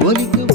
مجھ کو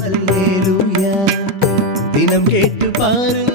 دن پار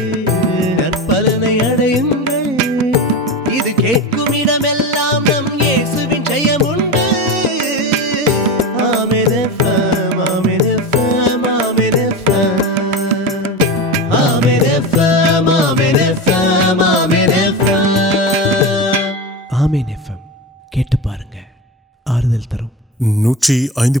நூற்றி ஐந்து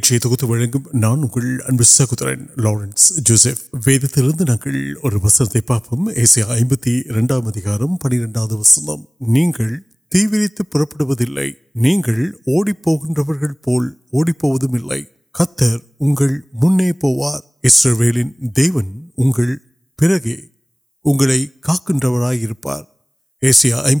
ایسیام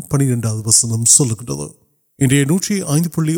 پنڈا وسنگ سلے نوٹی آئی پڑھ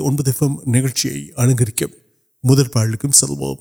نئی اڑک مدر پاڑک سلو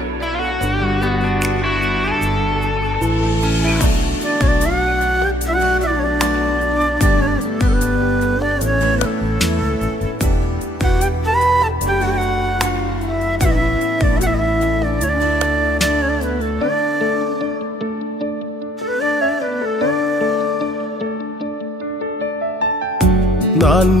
نمن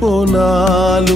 پوال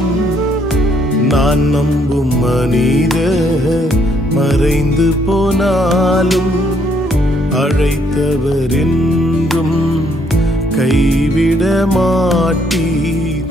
منی مرد ابھی ابتی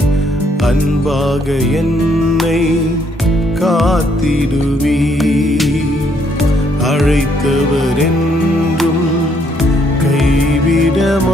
نم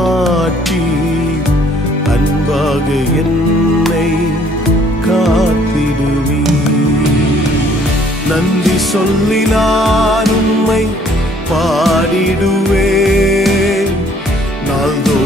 ناندو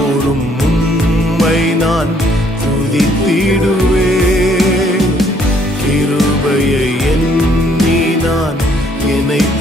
نان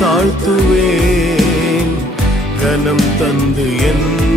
تاو تن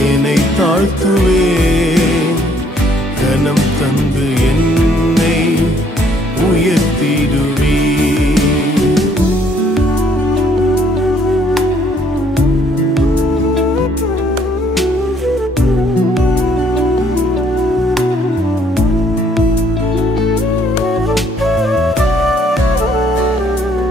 ان تاتو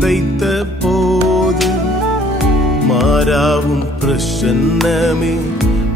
منت پارے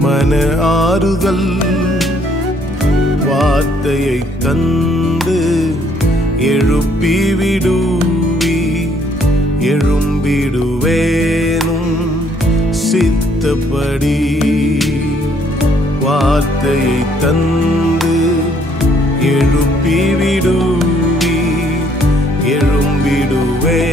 من آرد ویو سیت پڑ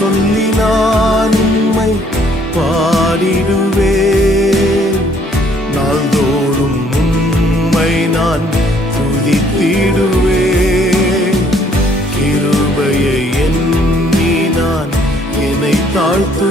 نالد نانتی ناتو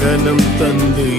گنم تند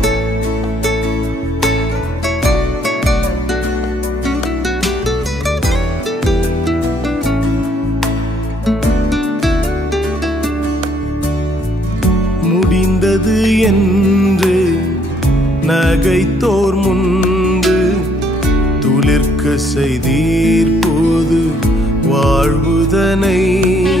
نمین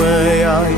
وائ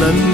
نمین و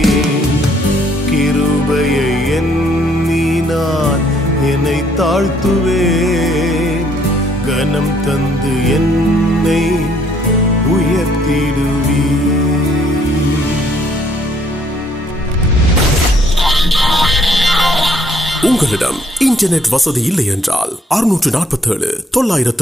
وسپت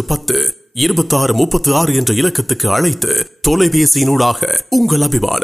پت ملک ابھی وان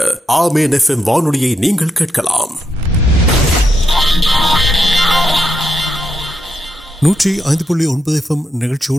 ملیا نا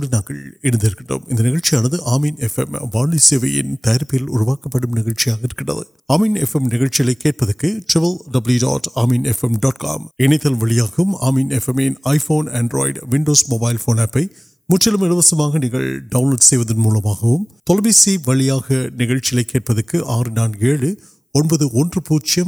پوجی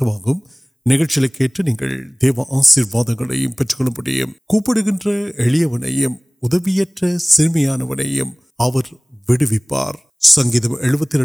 آرکار நிகழ்ச்சிகளை கேட்டு நீங்கள் தேவ ஆசீர்வாதங்களையும் பெற்றுக்கொள்ள முடியும் கூப்பிடுகின்ற எளியவனையும் உதவியற்ற சிறுமியானவனையும் அவர் விடுவிப்பார் சங்கீதம் எழுபத்தி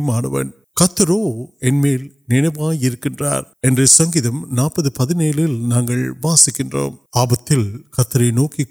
مار سوکری وتر نوکری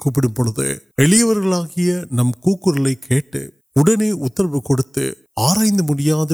نوکر آرائید میڈیا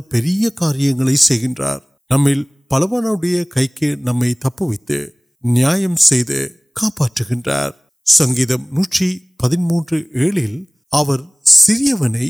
نمبر پلو کئی نمبر நியாயம் செய்து காப்பாற்றுகின்றார் சங்கீதம் நூற்றி பதிமூன்று ஏழில் அவர் சிறியவனை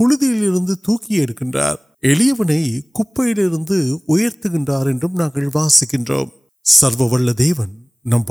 புழுதியிலிருந்து தூக்கி எடுக்கின்றார் எளியவனை குப்பையிலிருந்து உயர்த்துகின்றார் என்றும் நாங்கள் வாசிக்கின்றோம் சர்வ வல்ல தேவன் நம்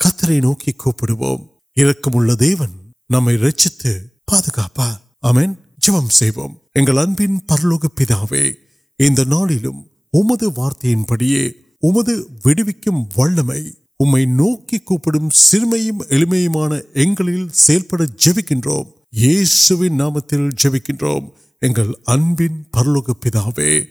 வாழ்க்கையில் உலக மற்றும் உன்னதத்தின் ஆசீர்வாதங்களை கட்டளையிடுகின்றவர் எனவே பிரியமானவர்களே வேதனை துன்பம் தனிமை மற்றும் நம்பிக்கை இழந்த சூழ்நிலையில் இன்று காணப்படுவோமானால் கத்தரை நோக்கி கூப்பிடுவோம் இரக்கமுள்ள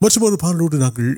مطلوڈ نوکر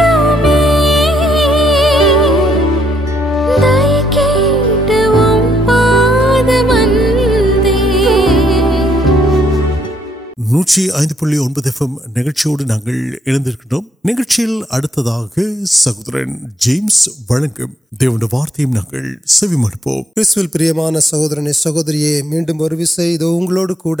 நூற்றி ஐந்து புள்ளி ஒன்பது எஃப்எம் நிகழ்ச்சியோடு நாங்கள் இணைந்திருக்கின்றோம் நிகழ்ச்சியில் அடுத்ததாக சகோதரன் ஜேம்ஸ் வழங்கும் தேவனுடைய வார்த்தையும் நாங்கள் செவிமடுப்போம் கிறிஸ்துவில் பிரியமான சகோதரனே சகோதரியே மீண்டும் ஒரு விசை இதோ உங்களோடு கூட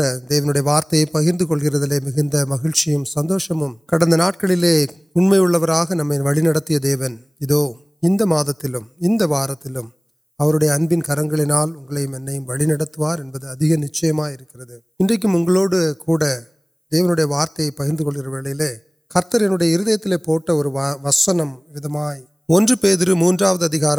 وارت پہ ہرد موکار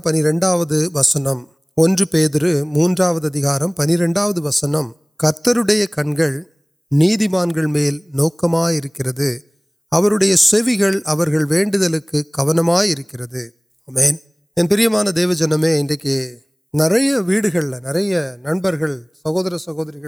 پنر مدار پنر نوکم سے کھلے دیو جن میں نا ویڑ نگر سہور سہولی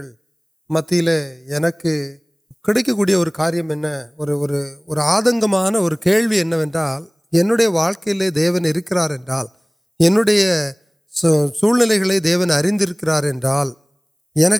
کھڑک كو كارم اور آدن اور كیلو ہے انڈیا واكل دیكر يہ سے وردہ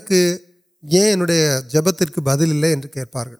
كے اندر جب تلے كی كے پھر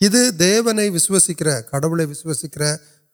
دیش كرش كر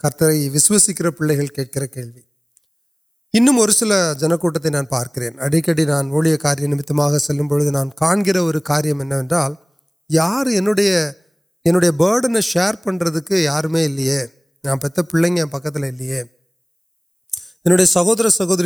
كروسكر پلے كی كے كرمر جن كو نان پاركرے اڑكی نان ورت نان كا كارہم یاڈ شرد یا یارم نہ پک دے سہور سہور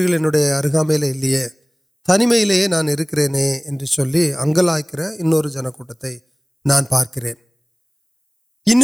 ارگام تنیم نی اگلکر ان پارکرے ان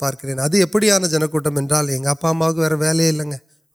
پارکے ابھی ایپیاں جن کو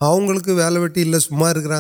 اوکے واحد سمرا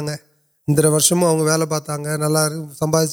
انشمت نلا سمپاری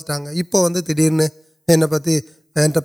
ادا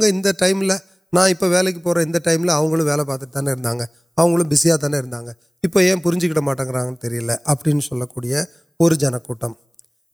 وے ٹائم نا وے کی پائم عگل پاتے ہیں آگے بسیاں اپنجکے تریل ابھی اور جن کوٹم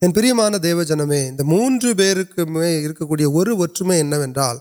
ان پر ماند جن میں موجود پیمکری اور میں پھر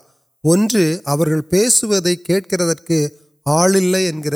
کچھ آلے اندر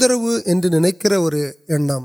تر نکرونا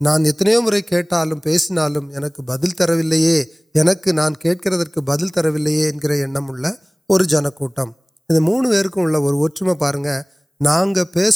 نانت مرٹین بدل ترک بدل تر اور جن کو مون پہ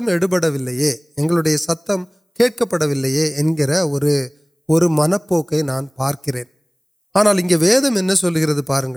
میں ستمیا ستم کڑے اور من پوک نان پارکر آنا ویدم پارنگ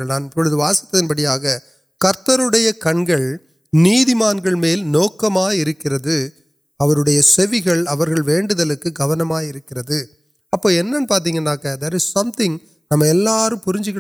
واسطن بڑی آپ کرتر کنگ نیان نوکر واقت اپین پاتا در سمت نمارجک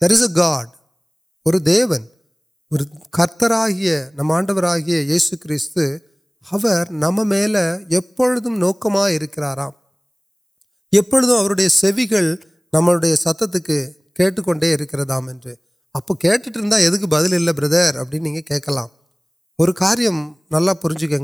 درس ا گاڈر دیون کرتر آڈر آیا یہ کتر نمکر اُردو سے نمبر ستکردام اپ کٹر بدل بردر ابھی کم اور کاریہ ناچکے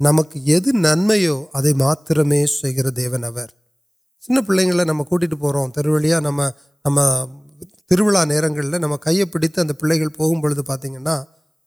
نمک یو نمت میں سر دی نمکی پہ وڑیا نام نم تروا نر نم کئی پیت پہ پتینا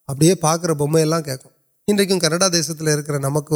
ابڑے پاک با کم کنڈا دیسکر نمک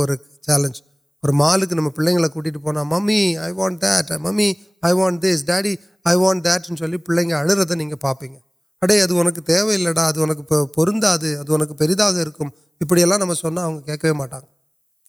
نم پیٹ ممی ونٹ ممی وانٹ دانٹ دے پلر پاپیں اٹ اب اب پاؤں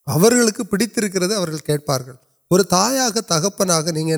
ابھی نمک کٹ گیت کار تا تک نہیں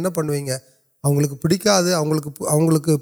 پیكا ہے ان نیو كے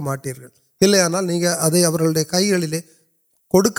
ناكیلے آنا ادائی عید كئی كوٹر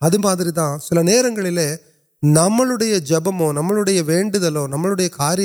ادھر سر نئے جب مو نو یا ون نئے كار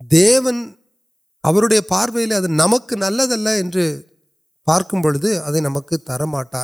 دیارے نمک نل پارک بو نمکار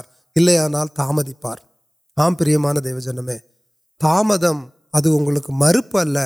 پان جنم تامد مرپل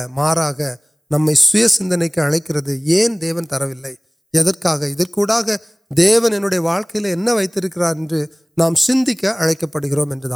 نمائند اہ کر رہے دیون تر بلکہ دیون واقعی کرام سم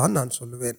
نان سوین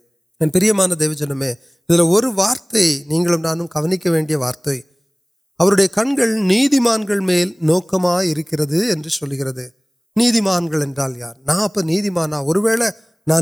پر وارت نہیں کنکیا وارت کنمان میل نوکم ارکے نیمان یار ناپیمان اور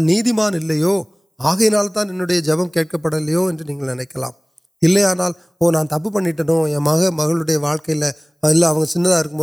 نیمانو آگے نال تا ان کی پڑو نکلے او نان تب پڑھو مغ منگو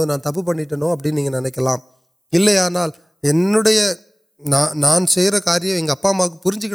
نپ اب نکلانا انڈیا نا نان سر کاریہ پرینچک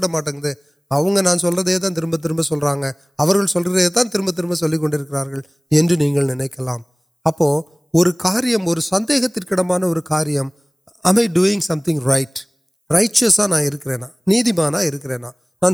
ترب تربی تربیت اپوارس نان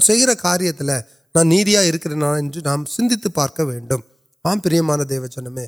سارے نان نی کر سارے آم پران ذوجن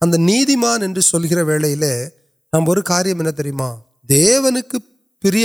اگر نیمان ویل کاریہ دیونی پر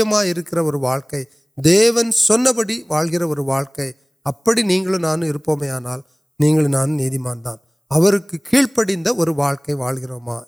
دیون ساری وال گھر واقع ابھی نہیں پانا ناندیم دان کے کیڑ پڑوک وال گا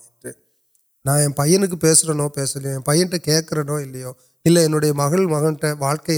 نا پیاس کھک رہو مغ مغنٹ واقعی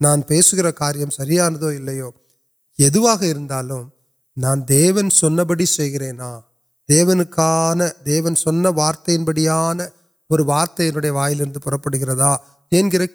نان پیسہ کاریہ سیاانو یو نو دیان دیو وارتن بڑیانارت وائی لڑ پڑا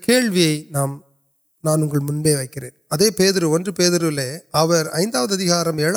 کئی نام نانگ منکر ادے اندر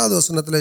وسنتی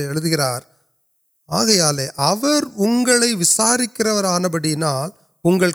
آگے والے اگلے وسارکران بڑھا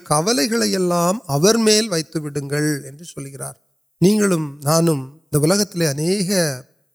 کول گیا میل ویڈیو نانک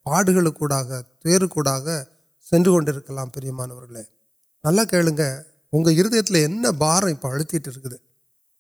پاڑا تیرکوڑا سنکلام پر مانے نا کھیلیں اگر ہر بار اڑتی ہے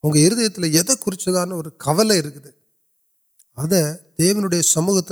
اگر ہر یہ کبل اد دی سموتھ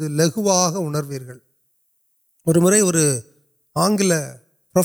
لگوا اروائی اور آنگل پر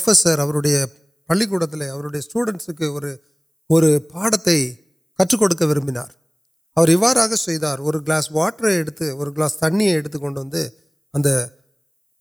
پڑکوٹ اسٹوڈنٹس کی اور پاڑتے کچھ وربن اور چار گلاس واٹر اور گلاس تینک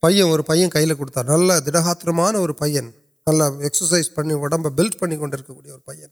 پہ اور پیان کئی کڑتا نل درام اور پیان نل ایکس پڑی اڑ بلٹ پڑے اور پن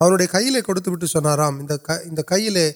اُنڈے کئی لے کچھ کئی لے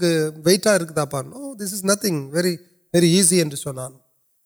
کے ویٹاپانو دِس نتی ویری ازان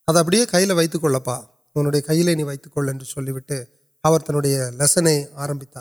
ادا کئی لے ویت کلپے کئی وی چلے لس آرمیت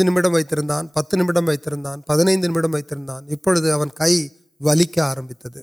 نمٹم وان پت نئی نمٹم وپڑے کئی ولیک آرمت ہے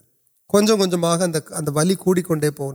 کچھ کچھ ولی کنٹ پہ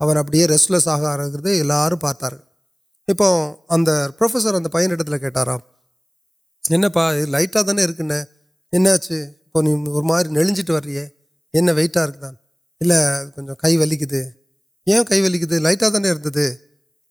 ابڑی ریسٹلس آگے پارتار اپفسر پہار پا لا تے انچی اور مار نجیٹ ویے ویٹا کچھ کئی ولیکدہ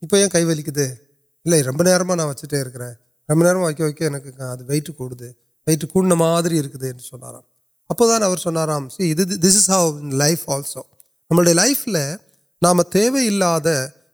اپن کئی ولیکدی روب نا نا وکٹے رب نوک وقت ویٹ کو ویٹ کو مارکیٹ اپان دِس لائف آلسو نئےف نام تیویل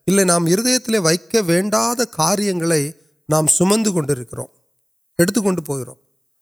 اِلے نام ہر وار نام سمندر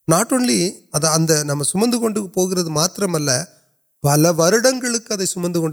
ناٹ اون سمن کو پوک رہے مترمل پلک سمندر وہ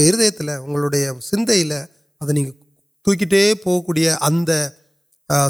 ہردے سند نہیں تاکک اد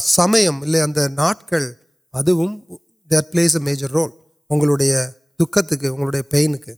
سم ادو د میجر روز اگر துக்கத்துக்கு உங்களுடைய பெயினுக்கு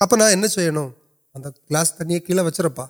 அப்போ நான் என்ன செய்யணும் அந்த கிளாஸ் தண்ணியை கீழே வச்சிரப்பா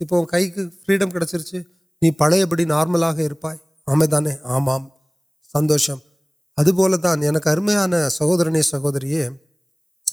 இப்போ உன் கைக்கு ஃப்ரீடம் கிடச்சிருச்சு நீ பழையபடி நார்மலாக இருப்பாய் ஆமே தானே ஆமாம் சந்தோஷம் அதுபோல தான் எனக்கு அருமையான சகோதரனே சகோதரியே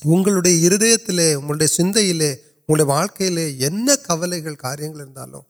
உங்களுடைய இருதயத்திலே உங்களுடைய சிந்தையிலே உங்களுடைய வாழ்க்கையிலே என்ன கவலைகள் காரியங்கள் இருந்தாலும்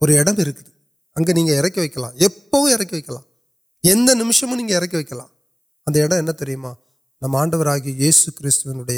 ஒரு இடம் இருக்குது அங்கே نم آڈر آسو کب پہ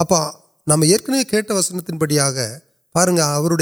بڑا وسن دن بڑی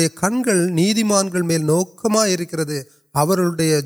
کن نوکم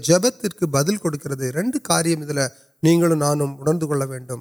جپت بدل کو نام امریکہ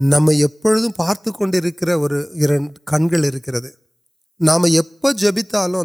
نمبر پارتک اور کنگل نام جبت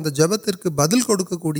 جب تک بدل کو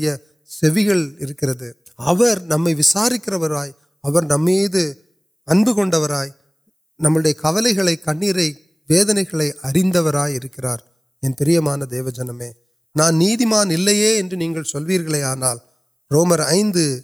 نمارکر اب نول گئے کچھ اریندر دیو جنم نیمانے آنا رومرپے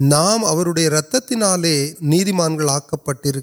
نام رالم آک پاکر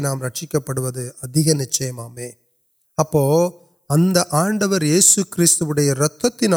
نام رکو نش اب اب آڈر یہ سو کتنے رتم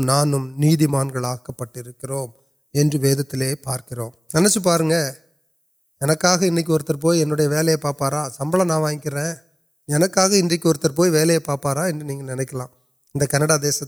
ناندیم آک پہ ویدت پارکرم نچیں انتر پوئی انل پاپارا سبل نا وائکیں انتر پوئی ولیا پاپارا نہیں نکلکا ان کنڈا دیس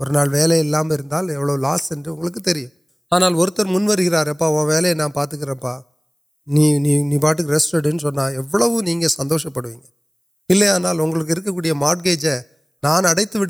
واپل ایو لاسک آنا اور منگار پا وہ پاتک کرا نہیں پاٹک ریسٹرڈ ایو سندوش پڑوی اِلے آنا وہ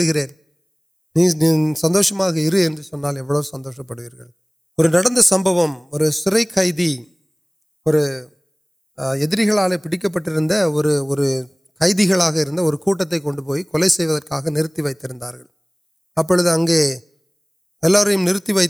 کرانے سندوشن ایوڑو سندوش پھر سموم اور سرے کئی اور پیٹک پٹر اور کئیداور نتار ابرم نت پی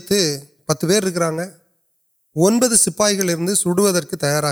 کراپ سلے سیار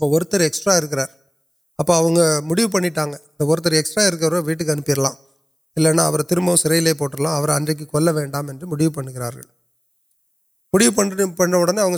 اور ایکسٹرا کر ابو پڑھا اور ایکسٹرا کرا ترب سی پٹرل کلو پڑ گیا میڈیو پڑھنے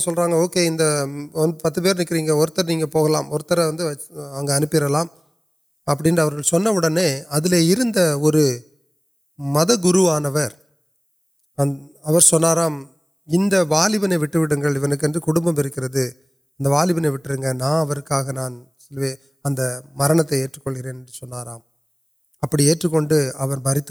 سلکے ان پتر نکریہ اور ابن ادل اور مدرسام ان والبنے انٹم ہے ان والبنے وٹریں نا مرکے مریت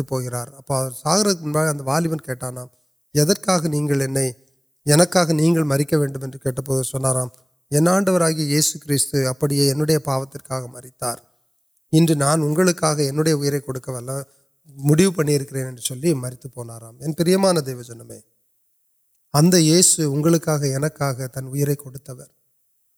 مریقار پاپتی میری نانک پڑے میری مان دی تنری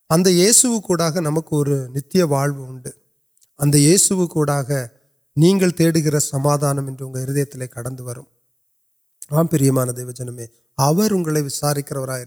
اگر یہ سم کو نتیہ واؤ اگر یہ سب تیار سماد ہر کٹ مان دیسارکرا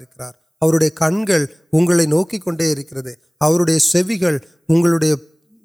کرو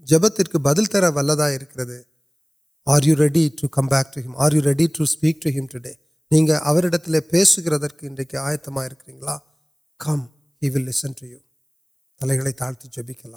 جپت بدل تر واقعے آرک ٹوتھ آیت کل گئے تاڑ جبکل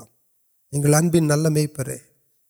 نل میں پھر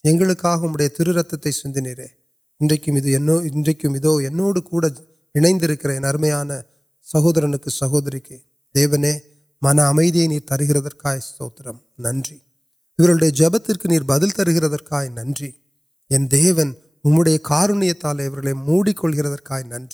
یہاں تر رتنی انوڑک انکران سہور کے سہوری کے دیو من امدیات سوتر نن جپت بدل ترگ نن دیون نمبر کار موڈکل نن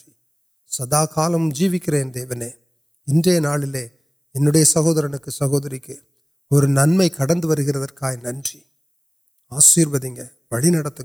سدا کا جیوکر دیونی انہوں سہوری کے اور نم کٹکا نن آشیوت نرت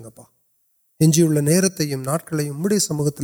سموت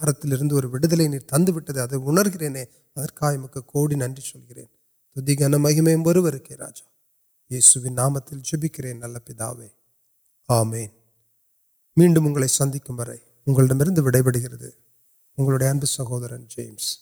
وارتلنی تند امرگے ادرک مکین نن چل گن مہیم واجا یسو نامکر نل پی آمین میڈ سند اگمے گئے اُن سہورن جیمس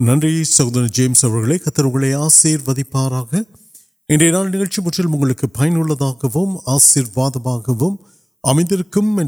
நன்றி சகோதரர் ஜேம்ஸ் அவர்களே கத்தர் உங்களை ஆசீர்வதிப்பாராக இன்றைய நாள் நிகழ்ச்சி முற்றிலும் உங்களுக்கு பயனுள்ளதாகவும் ஆசீர்வாதமாகவும் அமைந்திருக்கும்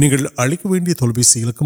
என்று நாங்கள் முற்றுமுழுதாக நாங்கள் விசுவாசிக்கின்றோம் நிகழ்ச்சி பற்றி உங்கள் எண்ணங்களையும் கருத்துக்களையும் மறவாமல் எங்களோடு பதிவு செய்து கொள்ளுங்கள் உங்களுக்கும் ஒரு வேதாகமம் தேவை என்று சொன்னால் தயங்காமல் எங்களோடு தொடர்புகளை ஏற்படுத்திக்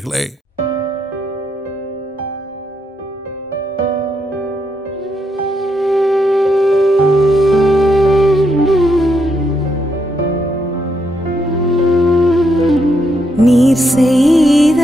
கொள்ளுங்கள்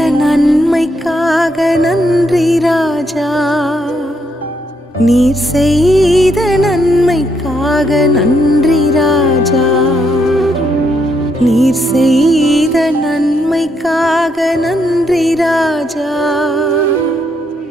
نمک نن راجا نمک نن راجا نمک نن راجا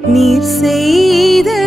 نید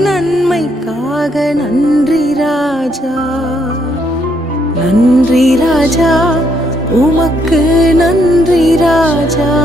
نمک نن راجا نن راجا نن راجا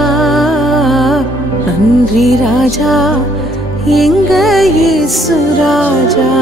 نن راجا یہ سراجا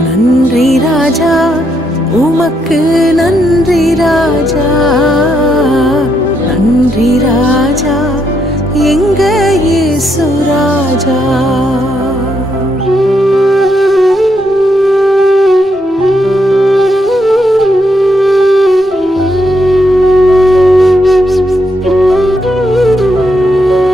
نن راجا امک نن راجا نن راجا یہ سراجا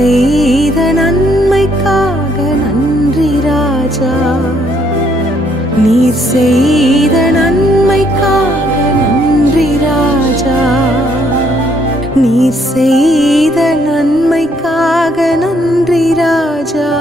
ناجاید نمک نمک نن راجا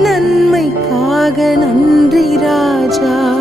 نمک نن راجا